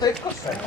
To jest kostek.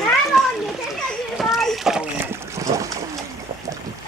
Mamo, nie ten nagrywaj!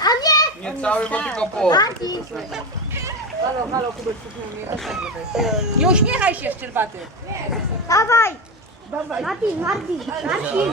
A nie! Nie cały, bo tylko połowę. Mati! Nie uśmiechaj się, szczerbaty. Dawaj! Martin, Martin, Martin, Martin,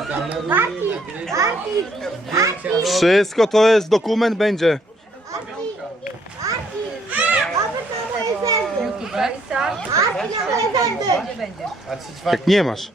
Martin, Martin, Wszystko to jest, dokument będzie. Jak nie masz.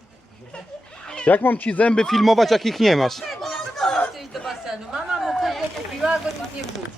Jak mam ci zęby filmować, jak ich nie masz? Chcesz do basenu. Mama mu kółko kupiła, go nikt nie wróci.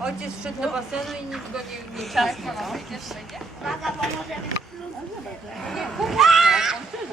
Ojciec wszedł do basenu i nikt go nie, nie czasnął. Mama pomoże mi.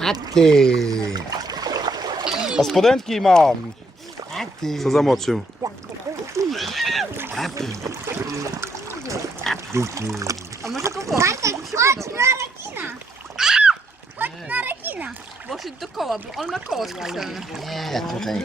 A ty, A spodenki mam. a ty. Co zamoczył? Bartek, chodź na rekina. Chodź na rekina. Poszedł do koła, bo on ma koło specjalne. Nie, tutaj.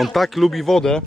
On tak lubi wodę.